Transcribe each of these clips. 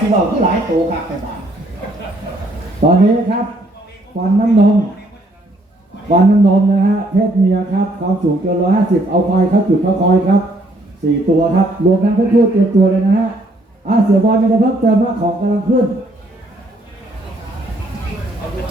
สิเว้าคือหลายตัวครับแต่บานตอนนี้ครับฟันน้ำนมฟันน้ำนมนะฮะเพศเมียครับความสูงเกินร้อยห้าสิบเอาคอยครับจุดเข้าคอยครับสี่ตัวครับ รวมทั้งเพื่อนเตรียมตัวเลยนะฮะอาเสือบอลมีอะไรเพิ่มเติมว่าของกำลังขึ้น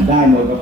ได้หมดครับ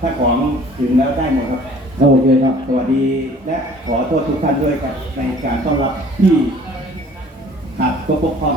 ถ้าของถึงแล้วได้หมดครับโอเคครับ สวัสดีและขอโทษทุกท่านด้วยครับในการต้อนรับที่ขาดก็ปกพร่อง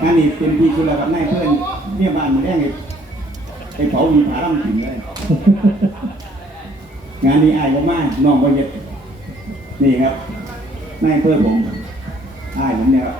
ครับงานนี้เป็นพี่ชุลวันนายเพื่อนเนี่ยบ้านมันแดงเลยไปเผามีผาล่ำถึงเลยงานนี้อายมากน้องก็เย็ดนี่ครับนายเพื่อนผมอายผมเนี่ยครับ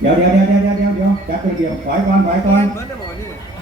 เดี๋ยวเดี๋ยวเดี๋ยวเดี๋ยวเดี๋ยวเดี๋ยวจับไปเดียวถอยก่อนถอยก่อน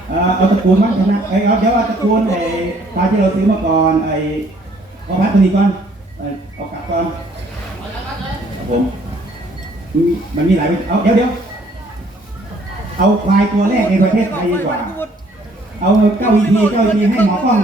เออเอาตะกรูนมาชนะไอ้เอาเดี๋ยวเอาตะกรูนไอ้ปลาที่เราซื้อมาก่อนไอ้เอาพัดตัวนี้ก่อนเอ่อเอากลับก่อนผมมันมีหลายเอาเดี๋ยวเดี๋ยว เอาควายตัวแรกในประเทศไทยดีกว่า เอาเก้าอีทีเก้าอีทีให้หมอกล้อง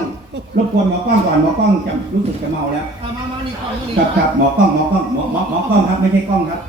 รบกวนหมอกล้องก่อนหมอกล้องจะรู้สึกจะเมาแล้ว มามานี่ก่อนนี่ครับครับหมอกล้องหมอกล้องหมอหมอหมอกล้องครับไม่ใช่กล้องครับ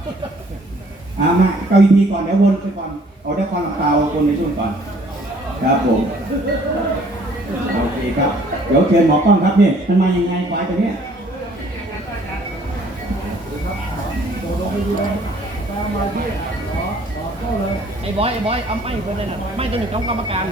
เอามาเก้าอีทีก่อนเดี๋ยววนไปก่อนเอาได้ความเปล่าวนในช่วงก่อน ครับผมโอเคครับเดี๋ยวเชิญหมอกล้องครับนี่มันมายังไงควายตัวเนี้ย ไอ้บอยไอ้บอยเอาไม่เป็นเลยนะไม่ตัวหนึ่งต้องกรรมการ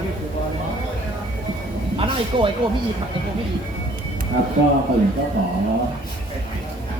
อันนั้นไอ้โก้ไอ้โก้พี่อีกไอ้โก้พี่อีกครับก็ปืนก็ขอ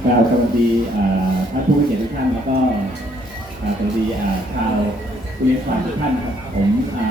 กล่าวสวัสดีอ่าท่านผู้เกียรติทุกท่านแล้วก็อ่าสวัสดีอ่าชาวผู้เลี้ยงควายทุกท่านครับผมอ่า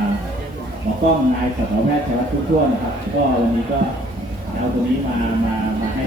หมอกล้องนายสัตวแพทย์ชัยวัฒน์ทุกทั่วนะครับ ก็วันนี้ก็เอาตัวนี้มามามาให้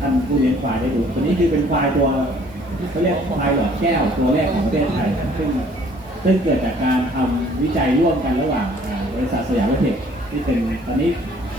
ท่านผู้เลี้ยงควายได้ดูตัวนี้คือเป็นควายตัว เขาเรียกควายหลอดแก้วตัวแรกของประเทศไทยซึ่งซึ่งเกิดจากการทำวิจัยร่วมกันระหว่างบริษัทสยามเทคที่เป็นตอนนี้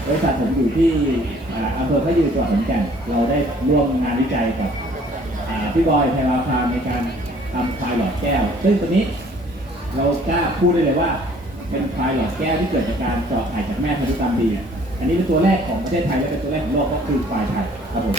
บริษัทผมอยู่ที่อำเภอพะยืนจังหวัดขอนแก่นเราได้ร่วมงานวิจัยกับพี่บอยไทยวาฟามในการทำควายหลอดแก้ว ซึ่งตัวนี้เรากล้าพูดได้เลยว่า เป็นควายหลอดแก้วที่เกิดจากการเจาะไข่จากแม่พันธุกรรมดีอันนี้เป็นตัวแรกของประเทศไทยและเป็นตัวแรกของโลกก็คือควายไทยครับผม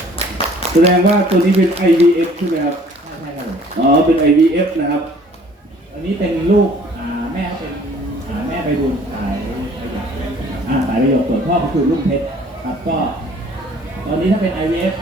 แสดงว่าตัวนี้เป็น IVF ใช่ไหมครับ ใช่ครับผมอ๋อ เป็น IVF นะครับ อันนี้เป็นลูกอ่าแม่เป็นอ่าแม่ไปบุญสายอ่าสายประโยชน์ส่วนพ่อก็คือลูกเพชรครับก็ ตอนนี้ถ้าเป็น IVF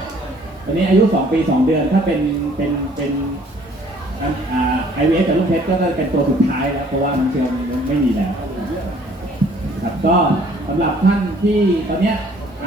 ตอนนี้อายุ 2 ปี 2 เดือน ถ้าเป็นเป็นเป็นอ่า IVF กับลูกเพชรก็จะเป็นตัวสุดท้ายแล้ว เพราะว่ามันเชื่อมไม่มีแล้วครับก็สำหรับท่านที่ตอนเนี้ย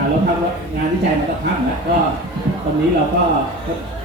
เราทำงานวิจัยมาสักพักแล้วก็ตรงนี้เราก็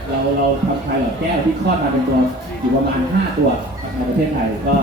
เราเราทำไทยหลอดแก้วที่คลอดมาเป็นตัวอยู่ประมาณ 5 ตัวในประเทศไทยก็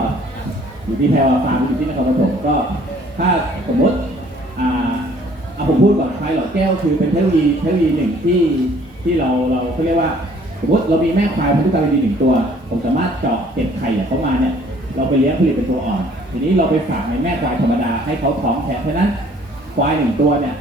อยู่ที่แพรวฟาร์มอยู่ที่นครปฐมก็ถ้าสมมติอ่าเอาผมพูดก่อนไทยหลอดแก้วคือเป็นเทคโนโลยีเทคโนโลยีหนึ่งที่ที่เราเราเขาเรียกว่าสมมติเรามีแม่ควายพันธุกรรมดีหนึ่งตัว ผมสามารถเจาะเก็บไข่เขามาเนี่ยเราไปเลี้ยงผลิตเป็นตัวอ่อน ทีนี้เราไปฝากในแม่ควายธรรมดาให้เขาท้องแทนเพราะนั้นควายหนึ่งตัวเนี่ย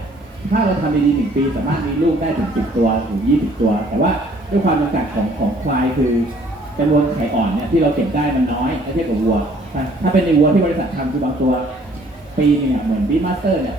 ถ้าเราทำดีๆหนึ่งปีสามารถมีลูกได้ถึงสิบตัวถึงยี่สิบตัว แต่ว่าด้วยความจำกัดของของควายคือจำนวนไข่อ่อนเนี่ยที่เราเก็บได้มันน้อยเทียบกับวัว ถ้าเป็นในวัวที่บริษัททำคือบางตัวปีนึงอะเหมือนบีมาสเตอร์เนี่ย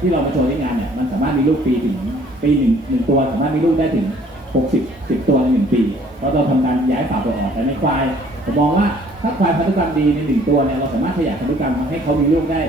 ที่เรามาโชว์ที่งานเนี่ยมันสามารถมีลูกปีถึงปีหนึ่งหนึ่งตัว สามารถมีลูกได้ถึง60 10ตัวในหนึ่งปีเพราะเราทำการย้ายฝาตัวออกแต่ในควายผมมองว่าถ้าควายพันธุกรรมดีในหนึ่งตัวเนี่ยเราสามารถขยายพันธุกรรมให้เขามีลูกได้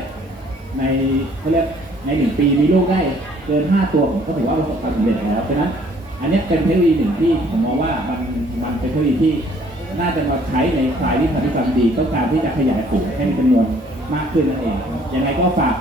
ในเขาเรียก ในหนึ่งปีมีลูกได้เกิน5ตัวผมก็ถือว่าประสบความสำเร็จแล้วเพราะนั้นอันนี้เป็นเทคโนโลยีหนึ่งที่ผมมองว่ามันมันเป็นเทคโนโลยีที่น่าจะมาใช้ในควายที่พันธุกรรมดีต้องการที่จะขยายฝูงให้มีจำนวนมากขึ้นนั่นเองยังไงก็ฝาก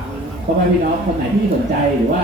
พ่อแม่พี่น้องคนไหนที่สนใจหรือว่า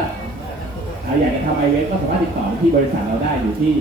อยากจะทำไอเวฟก็สามารถติดต่อที่บริษัทเราได้อยู่ที่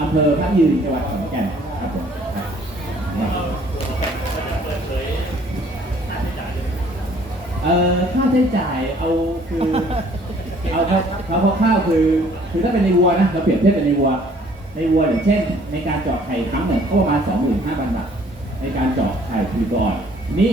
อำเภอพระยืนจังหวัดขอนแก่นครับผม เอ่อค่าใช้จ่ายเอาคือเอาเขาเขาคร่าวๆคือคือถ้าเป็นในวัวนะเราเปรียบเทียบเป็นในวัว ในวัวอย่างเช่น ในการเจาะไข่ครั้งหนึ่งก็ประมาณ25,000บาทในการเจาะไข่ผลิตตัวอ่อนทีนี้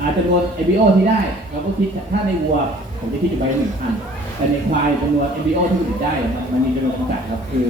อาจจะจำนวน MBO ที่ได้ เราก็คิดถ้าในวัวผมจะคิดอยู่ใบหนึ่งพันแต่ในควายจำนวน MBO ที่ผลิตได้มันมันมีจำนวนจำกัดครับคือ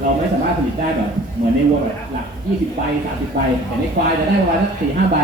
เราไม่สามารถผลิตได้แบบเหมือนในวัวแบบหลัก 20 ใบ 30 ใบ แต่ในควายจะได้ประมาณสัก4 5 ใบ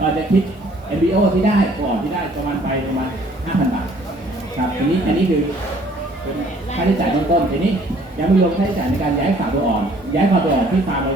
เราจะคิด MBO ที่ได้ตัวอ่อนที่ได้ประมาณใบประมาณ 5,000 บาทครับทีนี้อันนี้คือเป็นค่าใช้จ่ายเบื้องต้นทีนี้ยังไม่รวมค่าใช้จ่ายในการย้ายฝาตัวอ่อน ย้ายฝาตัวอ่อนที่ฟาร์มเรา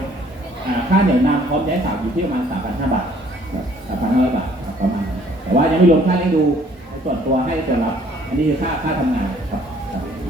อ่าค่าเหนี่ยวนำพร้อมย้ายฝากอยู่ที่ประมาณ 3,500 บาท3,500 บาทครับประมาณ แต่ว่ายังไม่รวมค่าเลี้ยงดูในส่วนตัวให้ตัวรับ อันนี้คือค่าค่าทำงานครับ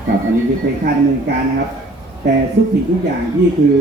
ครับอันนี้เป็นค่าดำเนินการนะครับ แต่ทุกสิ่งทุกอย่างที่คือ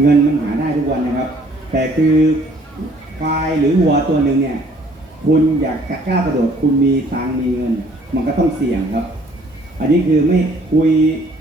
เงินมันหาได้ทุกวันนะครับ แต่คือ ควายหรือวัวตัวหนึ่งเนี่ย คุณอยากจะกล้ากระโดดคุณมีตังค์มีเงิน มันก็ต้องเสี่ยงครับ อันนี้คือไม่คุย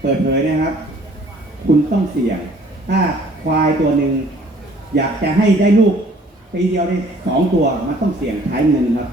เปิดเผยนะครับ คุณต้องเสี่ยง ถ้าควายตัวหนึ่งอยากจะให้ได้ลูกปีเดียวได้สองตัวมันต้องเสี่ยงใช้เงินครับ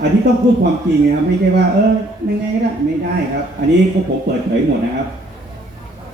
อันนี้ต้องพูดความจริงนะครับ ไม่ใช่ว่า เออยังไงก็ได้ไม่ได้ครับ อันนี้พวกผมเปิดเผยหมดนะครับ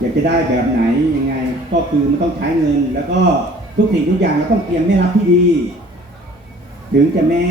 อยากจะได้แบบไหนยังไง ก็คือมันต้องใช้เงินแล้วก็ ทุกสิ่งทุกอย่างเราต้องเตรียมแม่รับที่ดี ถึงจะแม้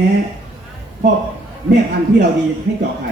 พ่อแม่พันธุ์ที่เราดีให้เจาะไข่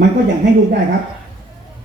มันก็ยังให้ลูกได้ครับ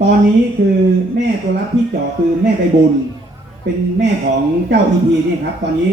ตอนนี้คือแม่ตัวรับที่เจาะคือแม่ใบบุญ เป็นแม่ของเจ้าอีทีนี่ครับ ตอนนี้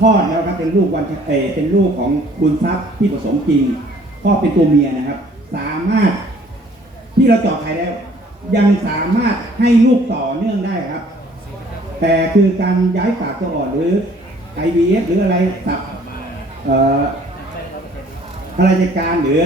คลอแล้วครับเป็นลูกวันเอเป็นลูกของคุณทรัพย์ที่ผสมจริงคลอเป็นตัวเมียนะครับ สามารถที่เราเจาะไข่แล้ว ยังสามารถให้ลูกต่อเนื่องได้ครับ แต่คือการย้ายฝากตัวอ่อนหรือ IVF หรืออะไรสับเอ่อข้าราชการหรือ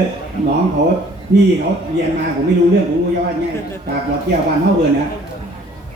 น้องเขาที่เขาเรียนมาผมไม่รู้เรื่องผมรู้แค่ว่าเนี่ยปากหลอดแก้วบานเท่าเอินนะ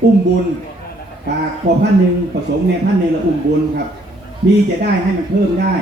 อุ้มบุญปากพอพันหนึ่งผสมในพันหนึ่งแล้วอุ้มบุญครับนี่จะได้ให้มันเพิ่มได้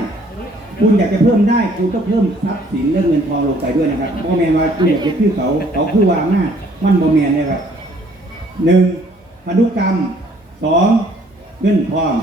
คุณอยากจะเพิ่มได้คุณต้องเพิ่มทรัพย์สินเรื่องเงินทองลงไปด้วยนะครับเพราะแมนว่าคุณอยากจะคือเขาเขาคือวางหน้ามันโมแมนเลยครับหนึ่งพันธุกรรม สองเงินพร้อม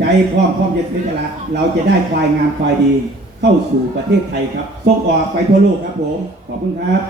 ใจพร้อมพร้อมจะเสียสละเราจะได้ควายงามควายดี เข้าสู่ประเทศไทยครับส่งออกไปทั่วโลกครับผม ขอบคุณครับ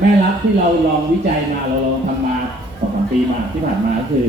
แม่รับที่เราลองวิจัยมาเราลองทำมาสองสามปีมาที่ผ่านมาก็คือ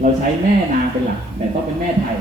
เราใช้แม่นางเป็นหลัก แต่ต้องเป็นแม่ไทย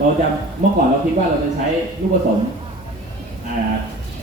เราจะเมื่อก่อนเราคิดว่าเราจะใช้ลูกผสม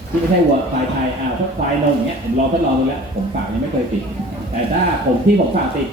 ที่ไม่ใช่วัวควายไทยอ่าพวกควายนมอย่างเงี้ยผมลองทดลองดูแล้วผมฝากยังไม่เคยติด แต่ถ้าผมที่ผมฝากติด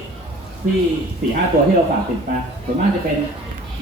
ที่สี่ห้าตัวที่เราฝากติดไปส่วนมากจะเป็น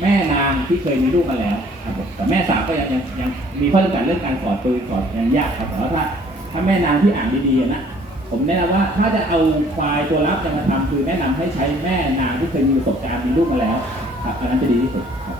แม่นางที่เคยมีลูกมาแล้วครับผมแต่แม่สาวก็ยังยังยังมีข้อจำกัดเรื่องการสอดปืนสอดยังยากครับแต่ว่าถ้าถ้าแม่นางที่อ่านดีๆนะผมแนะนำว่าถ้าจะเอาควายตัวรับจะมาทำคือแนะนำให้ใช้แม่นางที่เคยมีประสบการณ์มีลูกมาแล้วครับอันนั้นจะดีที่สุดครับ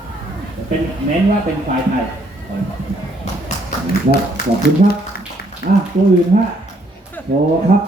เป็นเน้นว่าเป็นควายไทยครับขอบคุณครับอะตัวอื่นฮะโชว์ครับ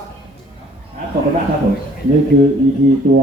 ขอบคุณมากครับผม นี่คือ EP ตัว